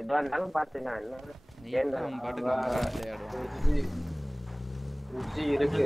விளாண்டாலும் பார்த்து நான் என்ன பாட்டுக்கு இருக்கு.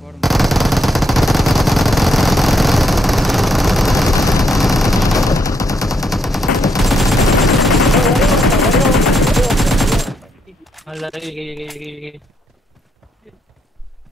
போடுங்க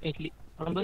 இட்லி. குழம்பு?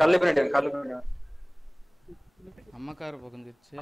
கல்லு பண்ணிட்டேன் கல்லு பண்ணிட்டேன் அம்மா கார் புகுந்துச்சு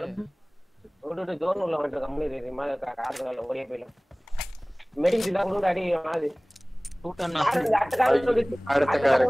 விட்டுட்டு ஜோன் உள்ள வந்துட்டு கம்பெனி மேல கார் ஓடியே போயிடும். மெடிக்கல் தான் கூட அடி அடுத்த கார். அடுத்த அடுத்த கார்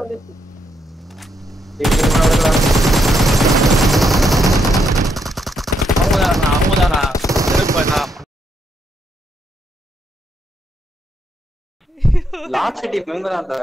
லாஸ்ட் டீம் இவங்க தான் அந்த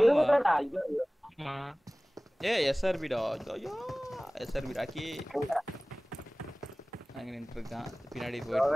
இருபதாடா, ஐயோ, எஸ்ஆர்பி ராக்கி அங்க நின்று இருக்கான். பின்னாடி போயிட்டு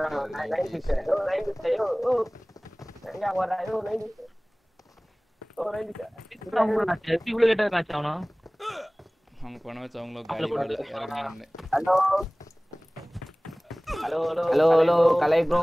அவங்க பணம் வச்சு அவங்களும் hello. Hello hello hello Kalai bro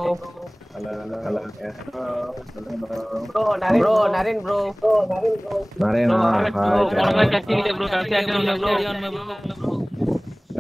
bro Naren bro Naren bro bro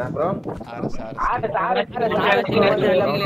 bro ஆடு ஆடு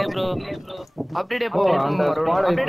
ப்ரோ.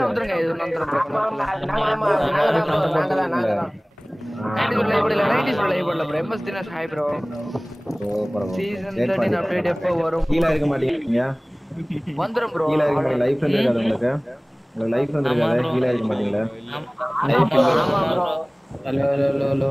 வந்துருங்க இது வந்துரும் நாங்க தான் நாங்க தான் bro MS Dinesh hi bro season thirteen update எப்போ வரும்? கீழே இருக்க மாட்டீங்க. வந்துரும் ப்ரோ கீழே இருக்க லைஃப் இருக்காது உங்களுக்கு. உங்களுக்கு லைஃப் இருக்காது. கீழே இருக்க மாட்டீங்களா? ஆமா bro hello hello hello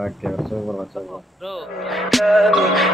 okay super super bro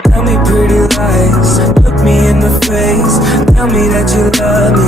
Tell me pretty lies, look me in the face. Tell me that you love me,